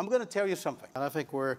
I'm going to tell you something. And I think we're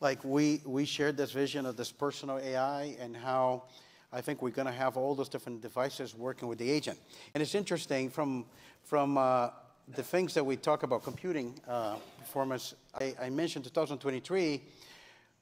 like we we shared this vision of this personal AI and how I think we're going to have all those different devices working with the agent. And it's interesting from from uh, the things that we talk about computing uh, performance. I, I mentioned 2023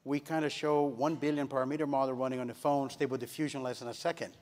we kind of show 1 billion parameter model running on the phone, stable diffusion less than a second.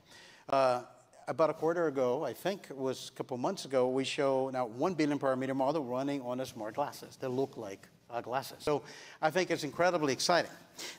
Uh, about a quarter ago, I think it was a couple months ago, we show now 1 billion parameter model running on a smart glasses that look like uh, glasses. So I think it's incredibly exciting.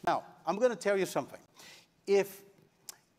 Now, I'm going to tell you something. If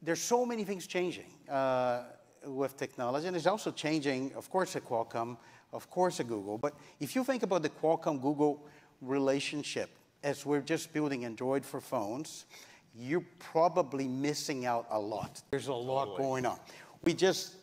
there's so many things changing uh, with technology, and it's also changing, of course, at Qualcomm, of course, at Google, but if you think about the Qualcomm-Google relationship, as we're just building Android for phones, you're probably missing out a lot. There's a lot totally. going on. We just,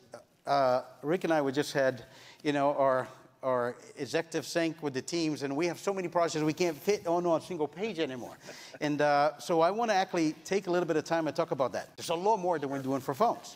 uh, Rick and I, we just had, you know, our our executive sync with the teams, and we have so many projects we can't fit on a single page anymore. and uh, so I want to actually take a little bit of time and talk about that. There's a lot more than we're doing for phones.